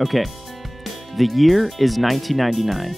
Okay. The year is 1999.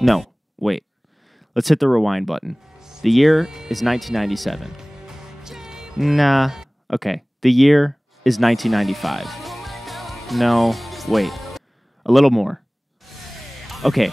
No, wait. Let's hit the rewind button. The year is 1997. Nah. Okay. The year is 1995. No, wait. A little more. Okay.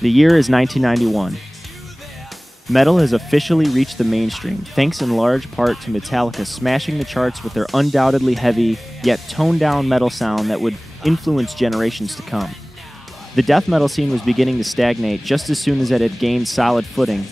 The year is 1991. Metal has officially reached the mainstream, thanks in large part to Metallica smashing the charts with their undoubtedly heavy, yet toned down metal sound that would influence generations to come. The death metal scene was beginning to stagnate just as soon as it had gained solid footing,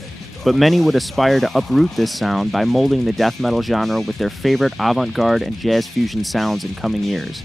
but many would aspire to uproot this sound by molding the death metal genre with their favorite avant garde and jazz fusion sounds in coming years.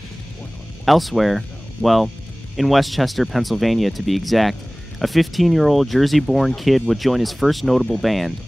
Elsewhere, well, in West Chester, Pennsylvania to be exact, a 15 year old Jersey born kid would join his first notable band.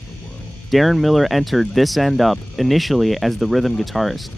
Deron Miller entered This End Up initially as the rhythm guitarist.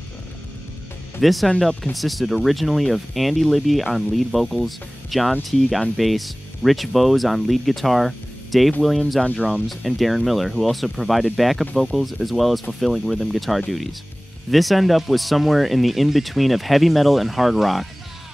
This End Up consisted originally of Andy Libby on lead vocals, John Teague on bass, Rich Vose on lead guitar, Dave Williams on drums, and Deron Miller, who also provided backup vocals as well as fulfilling rhythm guitar duties. This End Up was somewhere in the in between of heavy metal and hard rock,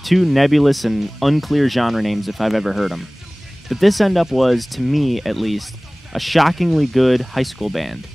two nebulous and unclear genre names if I've ever heard them. But this end up was, to me at least, a shockingly good high school band.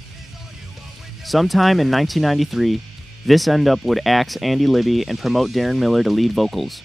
Sometime in 1993, this end up would axe Andy Libby and promote Deron Miller to lead vocals.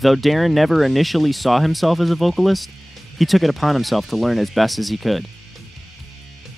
Though Deron never initially saw himself as a vocalist, he took it upon himself to learn as best as he could.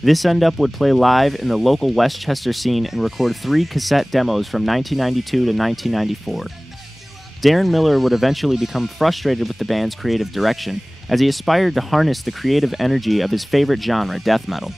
This end up would play live in the local West Chester scene and record three cassette demos from 1992 to 1994. Deron Miller would eventually become frustrated with the band's creative direction as he aspired to harness the creative energy of his favorite genre, death metal.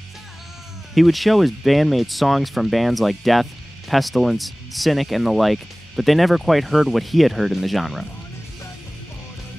He would show his bandmates songs from bands like Death, Pestilence, Cynic, and the like, but they never quite heard what he had heard in the genre.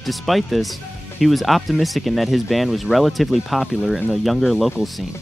Despite this, he was optimistic in that his band was relatively popular in the younger local scene.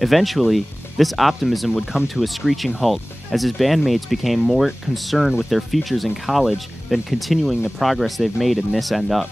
Eventually, this optimism would come to a screeching halt as his bandmates became more concerned with their futures in college than continuing the progress they've made in this end up.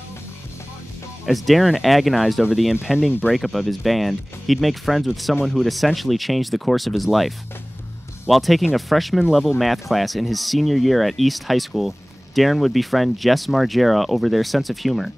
As Deron agonized over the impending breakup of his band, he'd make friends with someone who would essentially change the course of his life. While taking a freshman level math class in his senior year at East High School, Deron would befriend Jess Margera over their sense of humor.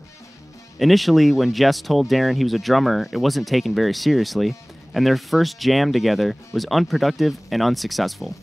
Initially, when Jess told Deron he was a drummer, it wasn't taken very seriously, and their first jam together was unproductive and unsuccessful.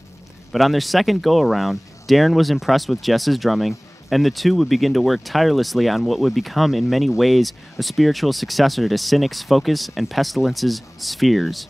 But on their second go around, Deron was impressed with Jess's drumming, and the two would begin to work tirelessly on what would become, in many ways, a spiritual successor to Cynic's Focus and Pestilence's Spheres.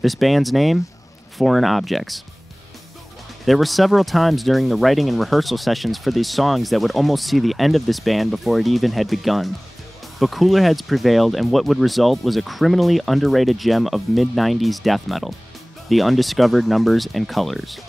This band's name? Foreign Objects. There were several times during the writing and rehearsal sessions for these songs that would almost see the end of this band before it even had begun. But cooler heads prevailed, and what would result was a criminally underrated gem of mid 90s death metal the undiscovered numbers and colors.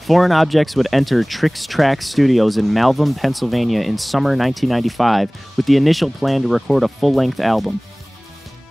Foreign Objects would enter Trix Trax Studios in Malvern, Pennsylvania in summer 1995 with the initial plan to record a full length album.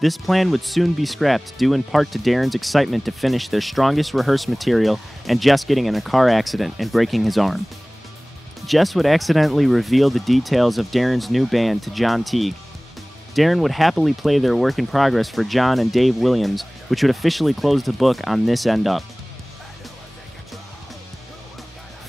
This plan would soon be scrapped due in part to Deron's excitement to finish their strongest rehearsed material and Jess getting in a car accident and breaking his arm. Jess would accidentally reveal the details of Deron's new band to John Teague. Deron would happily play their work in progress for John and Dave Williams, which would officially close the book on this end up.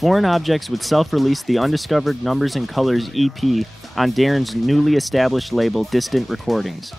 Foreign Objects would self release the Undiscovered Numbers and Colors EP on Deron's newly established label Distant Recordings.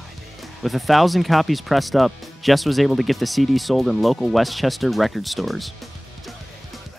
With a thousand copies pressed up, Jess was able to get the CD sold in local West Chester record stores.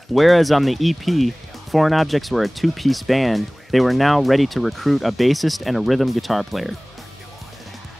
Whereas on the EP, Foreign Objects were a two piece band, they were now ready to recruit a bassist and a rhythm guitar player.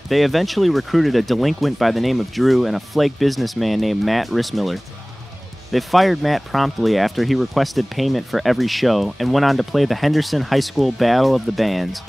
They eventually recruited a delinquent by the name of Drew and a flake businessman named Matt Rissmiller. They fired Matt promptly after he requested payment for every show and went on to play the Henderson High School Battle of the Bands.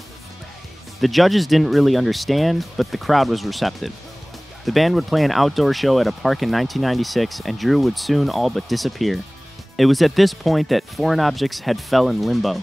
The judges didn't really understand, but the crowd was receptive. The band would play an outdoor show at a park in 1996, and Drew would soon all but disappear. It was at this point that Foreign Objects had fell in limbo.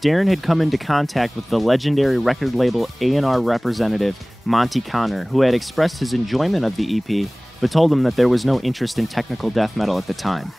Deron had come into contact with the legendary record label A&R representative Monte Conner, who had expressed his enjoyment of the EP, but told him that there was no interest in technical death metal at the time.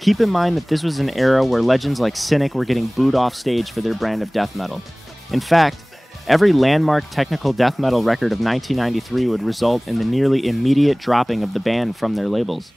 Keep in mind that this was an era where legends like Cynic were getting booed off stage for their brand of death metal. In fact, every landmark technical death metal record of 1993 would result in the nearly immediate dropping of the band from their labels.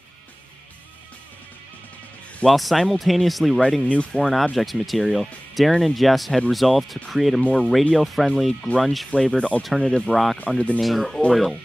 While simultaneously writing new foreign objects material, Deron and Jess had resolved to create a more radio friendly, grunge flavored alternative rock under the name Sir, Oil. Oil.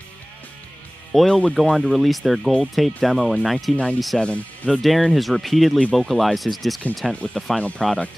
Oil would go on to release their gold tape demo in 1997, though Deron has repeatedly vocalized his discontent with the final product.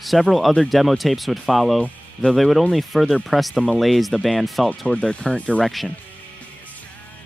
Several other demo tapes would follow, though they would only further press the malaise the band felt toward their current direction.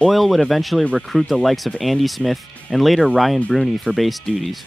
Oil would eventually recruit the likes of Andy Smith and later Ryan Bruni for bass duties.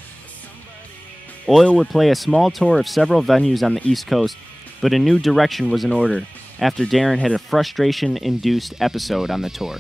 Oil would play a small tour of several venues on the East Coast, but a new direction was in order after Deron had a frustration induced episode on the tour.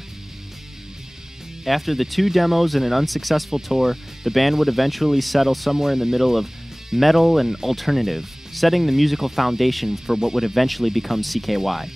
After the two demos and an unsuccessful tour, the band would eventually settle somewhere in the middle of metal and alternative, setting the musical foundation for what would eventually become CKY.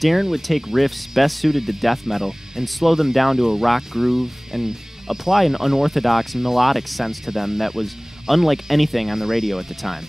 Deron would take riffs best suited to death metal and slow them down to a rock groove and apply an unorthodox melodic sense to them that was unlike anything on the radio at the time.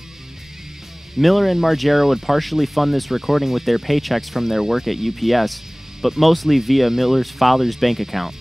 Miller and Margera would partially fund this recording with their paychecks from their work at UPS, but mostly via Miller's father's bank account.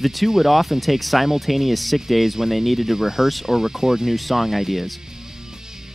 The two would often take simultaneous sick days when they needed to rehearse or record new song ideas.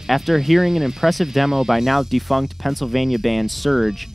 After hearing an impressive demo by now defunct Pennsylvania band Surge,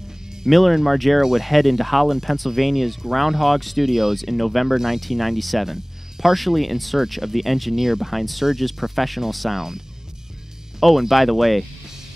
Miller and Margera would head into Holland, Pennsylvania's Groundhog Studios in November 1997, partially in search of the engineer behind Surge's professional sound. Oh, and by the way,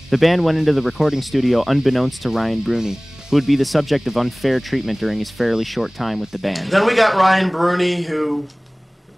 the band went into the recording studio unbeknownst to Ryan Bruni, who would be the subject of unfair treatment during his fairly short time with the band. Then we got Ryan Bruni, who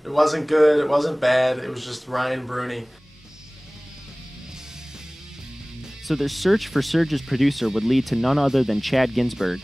it wasn't good, it wasn't bad, it was just Ryan Bruni. So their search for Surge's producer would lead to none other than Chad Ginsburg.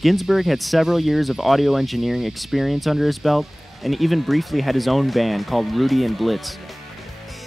Ginsburg had several years of audio engineering experience under his belt and even briefly had his own band called Rudy and Blitz.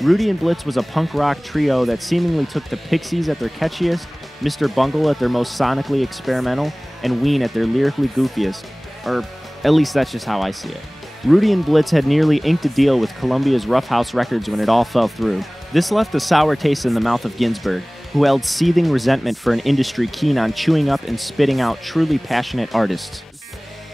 Rudy and Blitz was a punk rock trio that seemingly took the Pixies at their catchiest, Mr. Bungle at their most sonically experimental, and Ween at their lyrically goofiest. Or at least that's just how I see it. Rudy and Blitz had nearly inked a deal with Columbia's Ruffhouse Records when it all fell through. This left a sour taste in the mouth of Ginsburg, who held seething resentment for an industry keen on chewing up and spitting out truly passionate artists.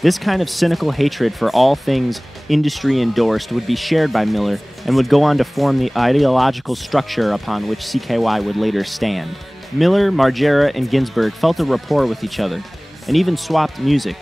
This kind of cynical hatred for all things industry endorsed would be shared by Miller and would go on to form the ideological structure upon which CKY would later stand. Miller, Margera, and Ginsburg felt a rapport with each other, and even swapped music.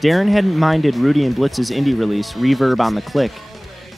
Deron hadn't minded Rudy and Blitz's indie release, Reverb on the Click,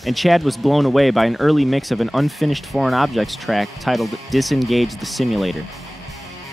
and Chad was blown away by an early mix of an unfinished Foreign Objects track titled Disengage the Simulator.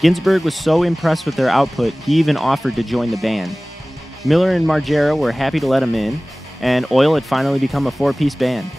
Ginsburg was so impressed with their output, he even offered to join the band. Miller and Margera were happy to let him in, and Oil had finally become a four piece band.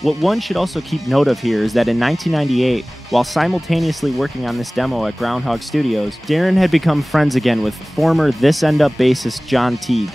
What one should also keep note of here is that in 1998, while simultaneously working on this demo at Groundhog Studios, Deron had become friends again with former This End Up bassist John Teague.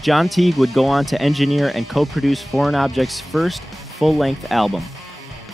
John Teague would go on to engineer and co produce Foreign Objects' first full length album,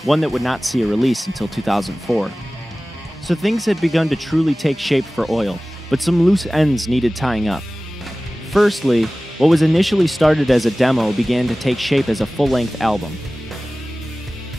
one that would not see a release until 2004. So things had begun to truly take shape for Oil, but some loose ends needed tying up. Firstly, what was initially started as a demo began to take shape as a full length album.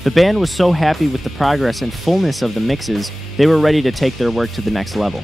The band was so happy with the progress and fullness of the mixes, they were ready to take their work to the next level.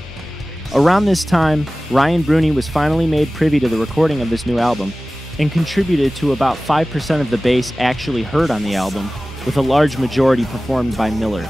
Around this time, Ryan Bruni was finally made privy to the recording of this new album and contributed to about 5% of the bass actually heard on the album, with a large majority performed by Miller.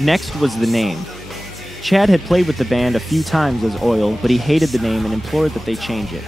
Next was the name. Chad had played with the band a few times as Oil, but he hated the name and implored that they change it.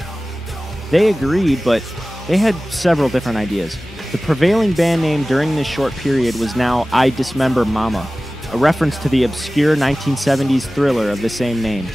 They agreed, but they had several different ideas. The prevailing band name during this short period was now I Dismember Mama, a reference to the obscure 1970s thriller of the same name.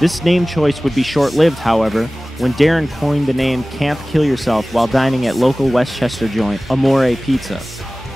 This name choice would be short lived, however, when Deron coined the name Camp Kill Yourself while dining at local West Chester joint Amore Pizza.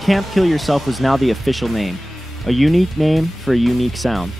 Camp Kill Yourself was now the official name, a unique name for a unique sound.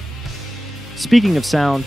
Speaking of sound,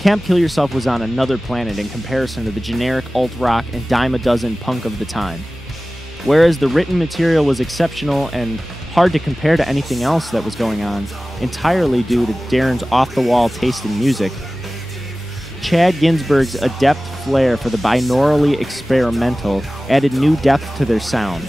Camp Kill Yourself was on another planet in comparison to the generic alt rock and dime a dozen punk of the time. Whereas the written material was exceptional and hard to compare to anything else that was going on, entirely due to Deron's off the wall taste in music, Chad Ginsburg's adept flair for the binaurally experimental added new depth to their sound.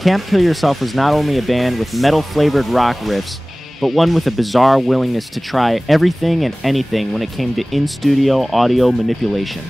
Camp Kill Yourself was not only a band with metal flavored rock riffs, but one with a bizarre willingness to try everything and anything when it came to in studio audio manipulation.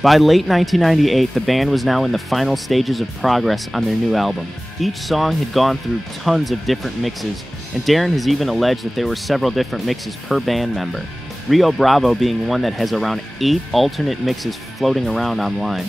By late 1998, the band was now in the final stages of progress on their new album. Each song had gone through tons of different mixes, and Deron has even alleged that there were several different mixes per band member, Rio Bravo being one that has around eight alternate mixes floating around online.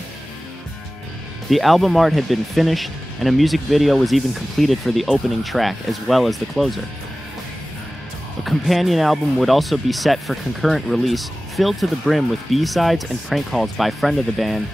The album art had been finished, and a music video was even completed for the opening track as well as the closer. A companion album would also be set for concurrent release filled to the brim with B-sides and prank calls by friend of the band,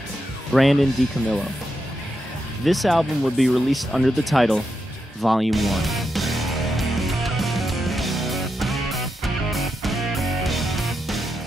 Brandon DiCamillo. This album would be released under the title Volume 1.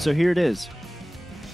So here it is.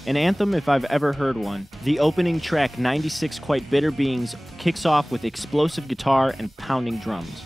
An anthem if I've ever heard one. The opening track, 96 Quite Bitter Beings, kicks off with explosive guitar and pounding drums.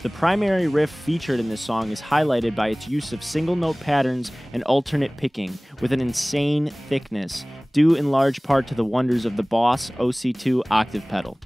The primary riff featured in this song is highlighted by its use of single note patterns and alternate picking with an insane thickness, due in large part to the wonders of the Boss OC2 octave pedal.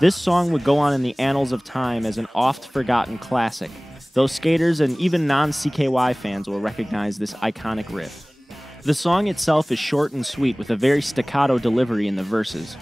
This song would go on in the annals of time as an oft forgotten classic, though skaters and even non CKY fans will recognize this iconic riff. The song itself is short and sweet with a very staccato delivery in the verses.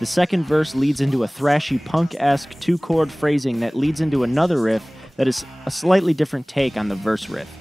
The second verse leads into a thrashy punk esque two chord phrasing that leads into another riff that is a slightly different take on the verse riff.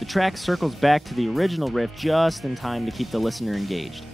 The track circles back to the original riff just in time to keep the listener engaged.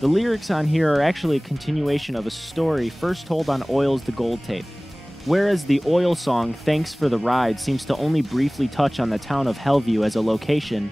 The lyrics on here are actually a continuation of a story first told on Oil's The Gold tape. Whereas the Oil song, Thanks for the Ride, seems to only briefly touch on the town of Hellview as a location,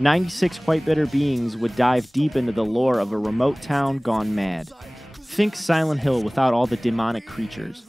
96 Quite Bitter Beings would dive deep into the lore of a remote town gone mad. Think Silent Hill without all the demonic creatures.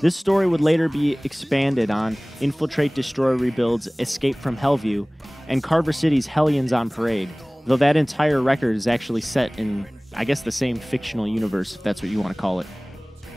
This story would later be expanded on Infiltrate, Destroy, Rebuild's Escape from Hellview and Carver City's Hellions on Parade, though that entire record is actually set in, I guess, the same fictional universe, if that's what you want to call it.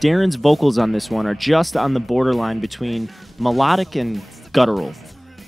Deron's vocals on this one are just on the borderline between melodic and guttural.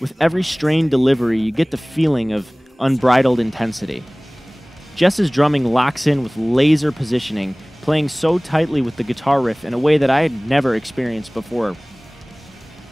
With every strained delivery, you get the feeling of unbridled intensity. Jess's drumming locks in with laser positioning, playing so tightly with the guitar riff in a way that I had never experienced before.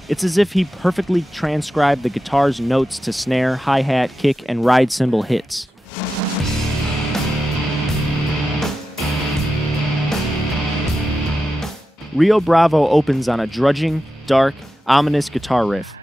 It's as if he perfectly transcribed the guitar's notes to snare, hi hat, kick, and ride cymbal hits. Rio Bravo opens on a drudging, dark, ominous guitar riff.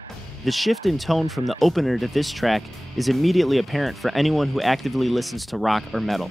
The shift in tone from the opener to this track is immediately apparent for anyone who actively listens to rock or metal.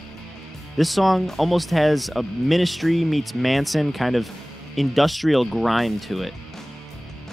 This song almost has a ministry meets Manson kind of industrial grime to it.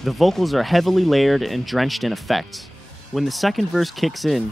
The vocals are heavily layered and drenched in effects. When the second verse kicks in,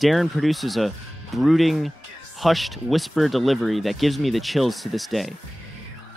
Deron produces a brooding, hushed whisper delivery that gives me the chills to this day.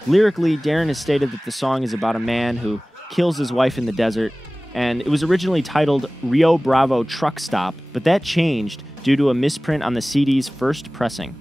Lyrically, Deron has stated that the song is about a man who kills his wife in the desert, and it was originally titled Rio Bravo Truck Stop, but that changed due to a misprint on the CD's first pressing.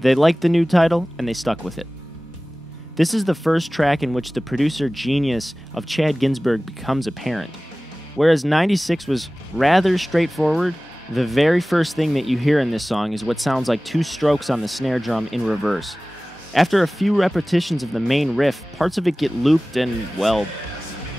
They liked the new title, and they stuck with it. This is the first track in which the producer genius of Chad Ginsburg becomes apparent. Whereas 96 was rather straightforward, the very first thing that you hear in this song is what sounds like two strokes on the snare drum in reverse. After a few repetitions of the main riff, parts of it get looped and, well,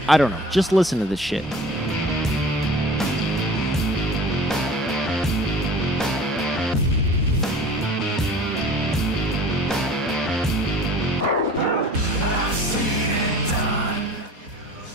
I don't know. Just listen to this shit.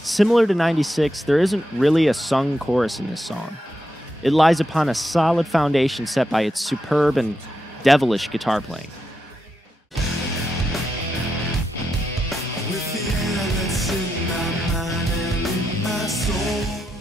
Similar to 96, there isn't really a sung chorus in this song. It lies upon a solid foundation set by its superb and devilish guitar playing.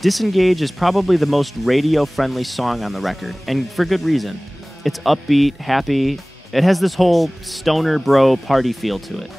Disengage is probably the most radio friendly song on the record, and for good reason. It's upbeat, happy, it has this whole stoner bro party feel to it.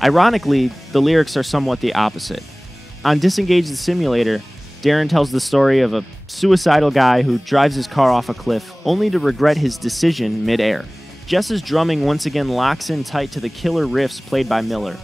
Ironically, the lyrics are somewhat the opposite. On Disengage the Simulator, Deron tells the story of a suicidal guy who drives his car off a cliff only to regret his decision midair. Jess's drumming once again locks in tight to the killer riffs played by Miller.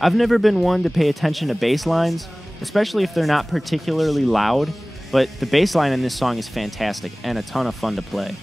I've never been one to pay attention to bass lines, especially if they're not particularly loud, but the bass line in this song is fantastic and a ton of fun to play.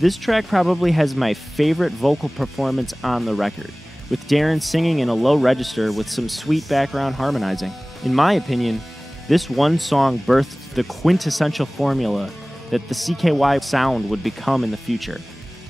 This track probably has my favorite vocal performance on the record, with Deron singing in a low register with some sweet background harmonizing. In my opinion, this one song birthed the quintessential formula that the CKY sound would become in the future,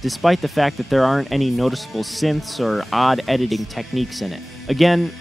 despite the fact that there aren't any noticeable synths or odd editing techniques in it. Again,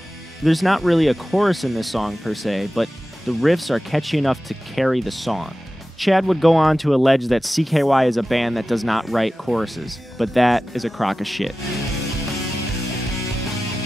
there's not really a chorus in this song per se, but the riffs are catchy enough to carry the song. Chad would go on to allege that CKY is a band that does not write choruses, but that is a crock of shit.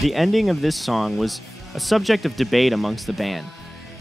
The ending of this song was a subject of debate amongst the band.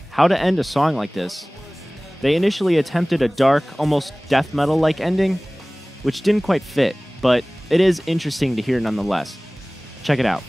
How to end a song like this? They initially attempted a dark, almost death metal like ending, which didn't quite fit, but it is interesting to hear nonetheless. Check it out.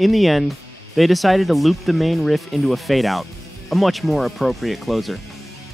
In the end, they decided to loop the main riff into a fade out, a much more appropriate closer.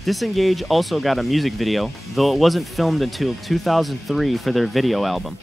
Disengage also got a music video, though it wasn't filmed until 2003 for their video album.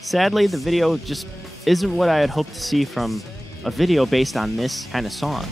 Sadly, the video just isn't what I had hoped to see from a video based on this kind of song.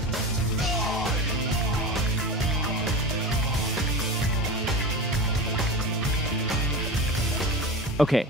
Okay,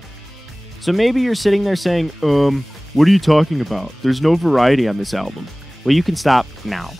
so maybe you're sitting there saying, um, what are you talking about? There's no variety on this album. Well, you can stop now.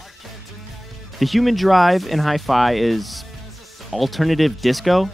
The Human Drive in Hi Fi is alternative disco.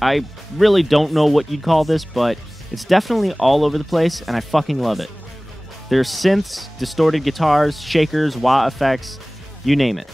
I really don't know what you'd call this, but it's definitely all over the place, and I fucking love it. There's synths, distorted guitars, shakers, wah effects, you name it.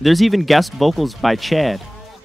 There's even guest vocals by Chad,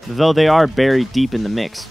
though they are buried deep in the mix.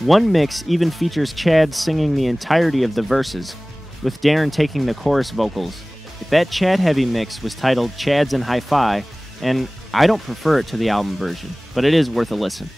One mix even features Chad singing the entirety of the verses, with Deron taking the chorus vocals. If That Chad heavy mix was titled Chad's in Hi Fi, and I don't prefer it to the album version, but it is worth a listen.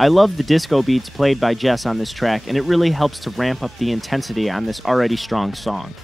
I love the disco beats played by Jess on this track, and it really helps to ramp up the intensity on this already strong song.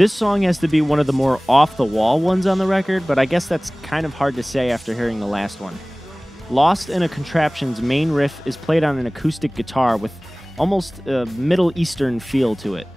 This song has to be one of the more off the wall ones on the record, but I guess that's kind of hard to say after hearing the last one. Lost in a Contraption's main riff is played on an acoustic guitar with almost a Middle Eastern feel to it.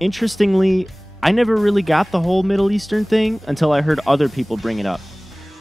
Interestingly, I never really got the whole Middle Eastern thing until I heard other people bring it up.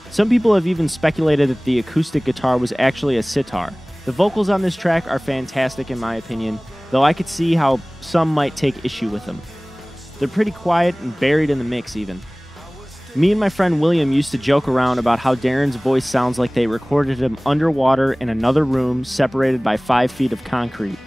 Some people have even speculated that the acoustic guitar was actually a sitar. The vocals on this track are fantastic in my opinion, though I could see how some might take issue with them. They're pretty quiet and buried in the mix, even. Me and my friend William used to joke around about how Deron's voice sounds like they recorded him underwater in another room separated by five feet of concrete.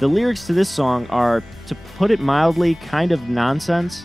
The lyrics to this song are, to put it mildly, kind of nonsense.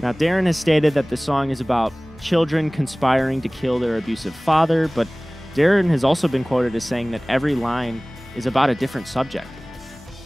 Now, Deron has stated that the song is about children conspiring to kill their abusive father, but Deron has also been quoted as saying that every line is about a different subject.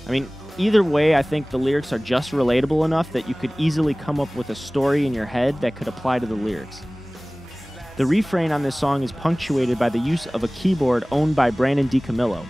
I mean, Either way, I think the lyrics are just relatable enough that you could easily come up with a story in your head that could apply to the lyrics. The refrain on this song is punctuated by the use of a keyboard owned by Brandon DiCamillo.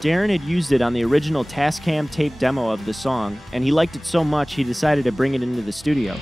Deron had used it on the original Tascam tape demo of the song, and he liked it so much he decided to bring it into the studio.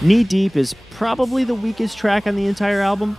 Knee Deep is probably the weakest track on the entire album,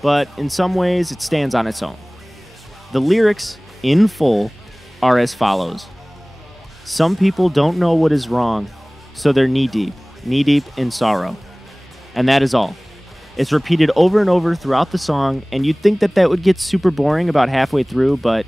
but in some ways it stands on its own. The lyrics, in full, are as follows Some people don't know what is wrong, so they're knee deep, knee deep in sorrow. And that is all. It's repeated over and over throughout the song, and you'd think that that would get super boring about halfway through, but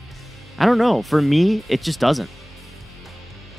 I don't know. For me, it just doesn't.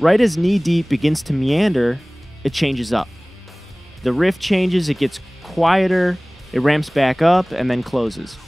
Right as Knee Deep begins to meander, it changes up. The riff changes, it gets quieter, it ramps back up, and then closes.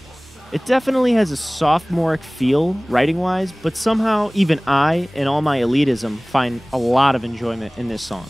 It definitely has a sophomoric feel, writing wise, but somehow even I, in all my elitism, find a lot of enjoyment in this song.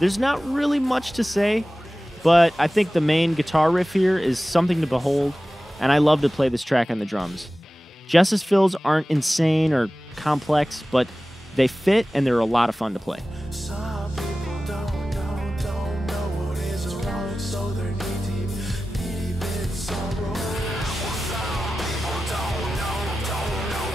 There's not really much to say, but I think the main guitar riff here is something to behold, and I love to play this track on the drums. Jess's fills aren't insane or complex, but they fit and they're a lot of fun to play.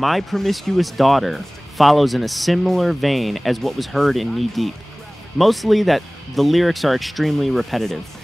My Promiscuous Daughter follows in a similar vein as what was heard in Knee Deep. Mostly that the lyrics are extremely repetitive.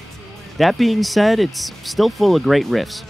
That being said, it's still full of great riffs.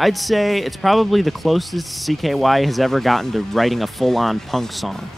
I'd say it's probably the closest CKY has ever gotten to writing a full on punk song.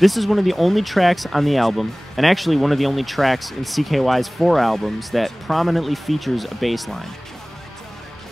This is one of the only tracks on the album, and actually one of the only tracks in CKY's four albums that prominently features a bass line.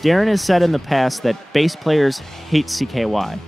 Deron has said in the past that bass players hate CKY,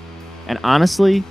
and honestly,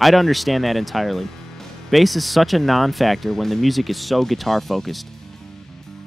I'd understand that entirely. Bass is such a non factor when the music is so guitar focused.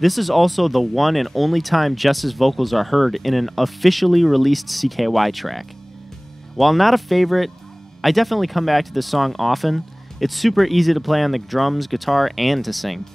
This is also the one and only time Jess's vocals are heard in an officially released CKY track. While not a favorite, I definitely come back to this song often. It's super easy to play on the drums, guitar, and to sing.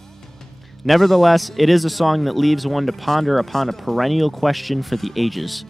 Nevertheless, it is a song that leaves one to ponder upon a perennial question for the ages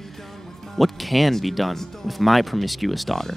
What can be done with my promiscuous daughter?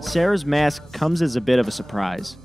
Sarah's mask comes as a bit of a surprise.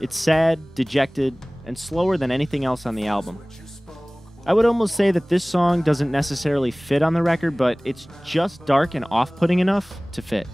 It's sad, dejected, and slower than anything else on the album. I would almost say that this song doesn't necessarily fit on the record, but it's just dark and off putting enough to fit.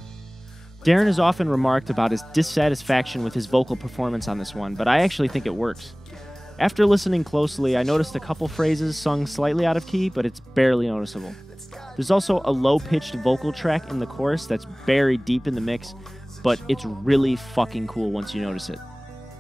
Deron has often remarked about his dissatisfaction with his vocal performance on this one, but I actually think it works. After listening closely, I noticed a couple phrases sung slightly out of key, but it's barely noticeable. There's also a low pitched vocal track in the chorus that's buried deep in the mix, but it's really fucking cool once you notice it.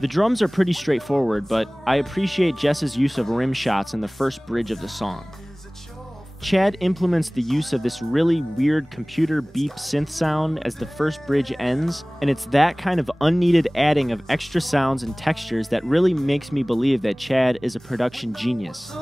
The drums are pretty straightforward, but I appreciate Jess's use of rim shots in the first bridge of the song. Chad implements the use of this really weird computer beep synth sound as the first bridge ends, and it's that kind of unneeded adding of extra sounds and textures that really makes me believe that Chad is a production genius.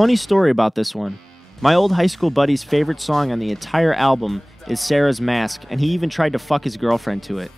Funny story about this one. My old high school buddy's favorite song on the entire album is Sarah's Mask, and he even tried to fuck his girlfriend to it.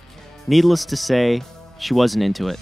Needless to say, she wasn't into it.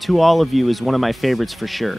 To All of You is one of my favorites for sure.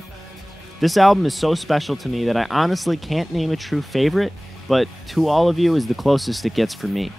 This album is so special to me that I honestly can't name a true favorite, but To All of You is the closest it gets for me.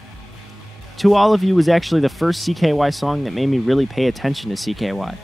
To All of You was actually the first CKY song that made me really pay attention to CKY.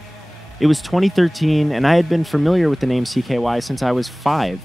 It was 2013, and I had been familiar with the name CKY since I was five,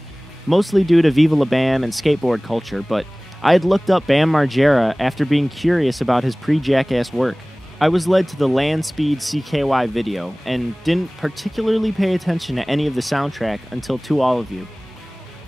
mostly due to Viva La Bam and skateboard culture, but I had looked up Bam Margera after being curious about his pre Jackass work. I was led to the Land Speed CKY video and didn't particularly pay attention to any of the soundtrack until To All of You.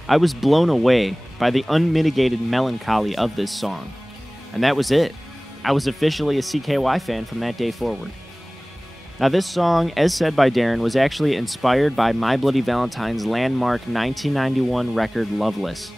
I was blown away by the unmitigated melancholy of this song. And that was it. I was officially a CKY fan from that day forward. Now, this song, as said by Deron, was actually inspired by My Bloody Valentine's landmark 1991 record Loveless.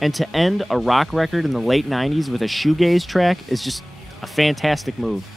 And to end a rock record in the late 90s with a shoegaze track is just a fantastic move.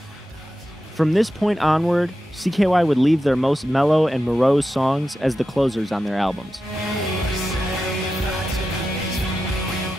From this point onward, CKY would leave their most mellow and morose songs as the closers on their albums.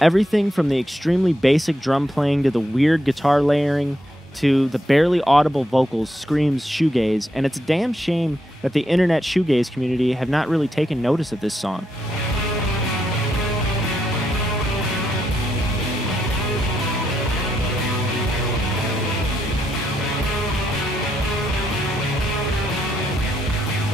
Everything from the extremely basic drum playing to the weird guitar layering to the barely audible vocals screams shoegaze, and it's a damn shame that the internet shoegaze community have not really taken notice of this song.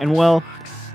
And well,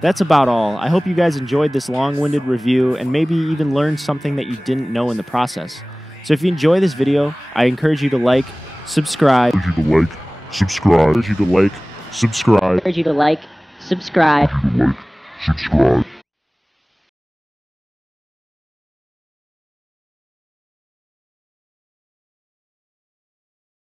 that's about all. I hope you guys enjoyed this long winded review and maybe even learned something that you didn't know in the process. So if you enjoy this video, I encourage you to like, subscribe, urge you to like, subscribe, urge you to like, subscribe, urge you to like, subscribe, urge you to like, subscribe.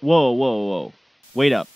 Whoa, whoa, whoa. Wait up.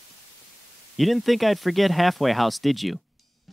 You didn't think I'd forget Halfway House, did you?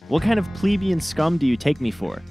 What kind of plebeian scum do you take me for?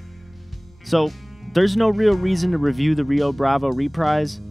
So, there's no real reason to review the Rio Bravo reprise,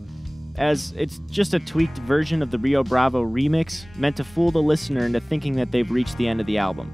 as it's just a tweaked version of the Rio Bravo remix meant to fool the listener into thinking that they've reached the end of the album,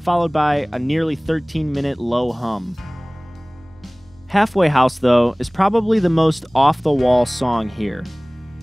followed by a nearly 13 minute low hum. Halfway House, though, is probably the most off the wall song here.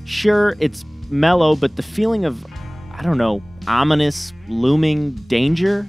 Sure, it's mellow, but the feeling of, I don't know, ominous, looming danger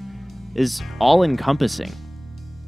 is all encompassing.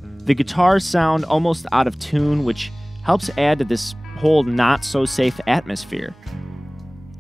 The guitars sound almost out of tune, which helps add to this whole not so safe atmosphere.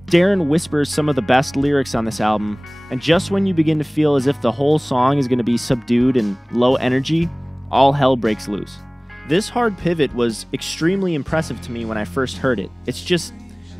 Deron whispers some of the best lyrics on this album, and just when you begin to feel as if the whole song is going to be subdued and low energy, all hell breaks loose. This hard pivot was extremely impressive to me when I first heard it. It's just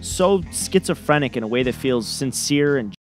so schizophrenic in a way that feels sincere and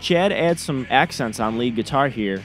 Chad adds some accents on lead guitar here,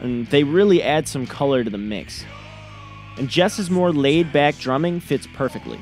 and they really add some color to the mix. And Jess's more laid back drumming fits perfectly.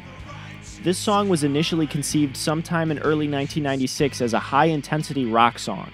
This song was initially conceived sometime in early 1996 as a high intensity rock song.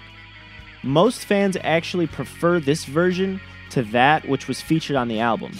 Most fans actually prefer this version to that which was featured on the album.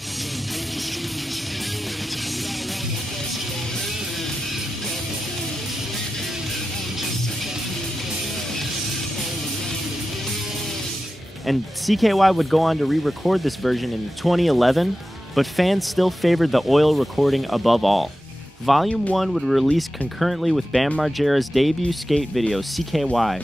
And CKY would go on to re record this version in 2011, but fans still favored the oil recording above all. Volume 1 would release concurrently with Bam Margera's debut skate video, CKY,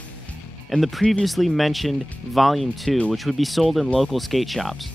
and the previously mentioned Volume 2, which would be sold in local skate shops.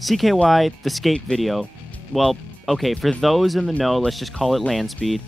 CKY, the skate video, well, okay, for those in the know, let's just call it Land Speed,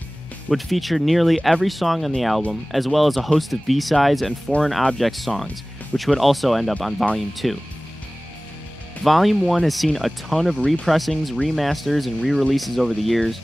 would feature nearly every song on the album, as well as a host of B sides and foreign objects songs, which would also end up on Volume 2. Volume 1 has seen a ton of repressings, remasters, and re releases over the years,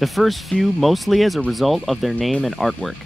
the first few mostly as a result of their name and artwork.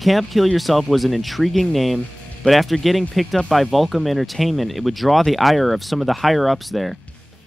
Camp Kill Yourself was an intriguing name, but after getting picked up by Volcom Entertainment, it would draw the ire of some of the higher ups there,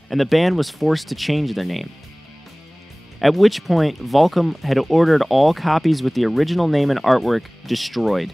and the band was forced to change their name. At which point, Volcom had ordered all copies with the original name and artwork destroyed.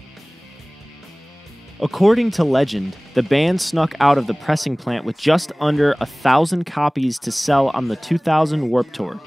According to legend, the band snuck out of the pressing plant with just under a thousand copies to sell on the 2000 Warped Tour.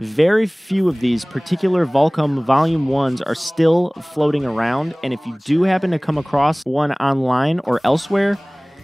Very few of these particular Volcom Volume 1s are still floating around, and if you do happen to come across one online or elsewhere,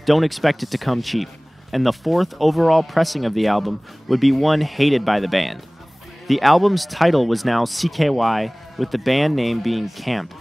don't expect it to come cheap. And the fourth overall pressing of the album would be one hated by the band. The album's title was now CKY, with the band name being Camp.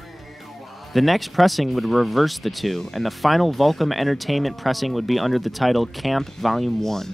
The next pressing would reverse the two, and the final Volcom Entertainment pressing would be under the title Camp Volume 1.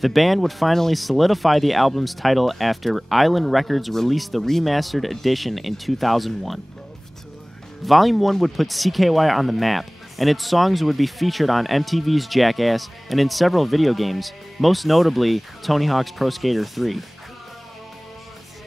The band would finally solidify the album's title after Island Records released the remastered edition in 2001. Volume 1 would put CKY on the map, and its songs would be featured on MTV's Jackass and in several video games, most notably Tony Hawk's Pro Skater 3.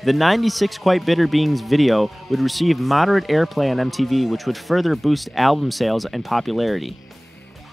The 96 Quite Bitter Beings video would receive moderate airplay on MTV, which would further boost album sales and popularity.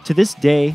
To this day,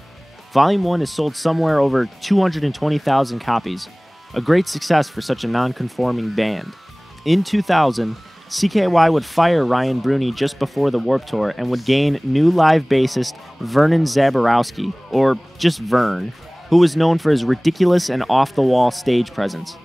Volume 1 has sold somewhere over 220,000 copies, a great success for such a non conforming band. In 2000, CKY would fire Ryan Bruni just before the Warped Tour and would gain new live bassist Vernon Zaborowski, or just Vern, who was known for his ridiculous and off the wall stage presence.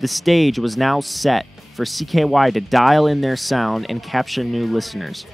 The stage was now set for CKY to dial in their sound and capture new listeners.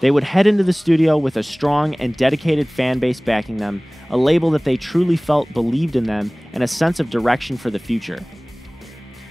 They would head into the studio with a strong and dedicated fan base backing them, a label that they truly felt believed in them, and a sense of direction for the future.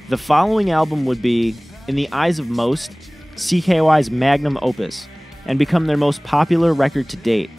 The following album would be, in the eyes of most, CKY's magnum opus, and become their most popular record to date.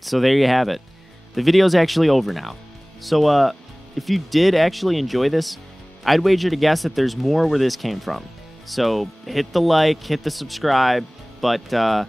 So there you have it. The video's actually over now. So uh, if you did actually enjoy this, I'd wager to guess that there's more where this came from. So hit the like, hit the subscribe, but uh,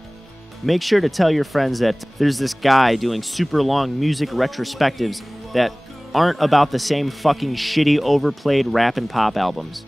make sure to tell your friends that there's this guy doing super long music retrospectives that aren't about the same fucking shitty overplayed rap and pop albums.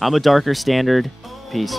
I'm a darker standard. Peace.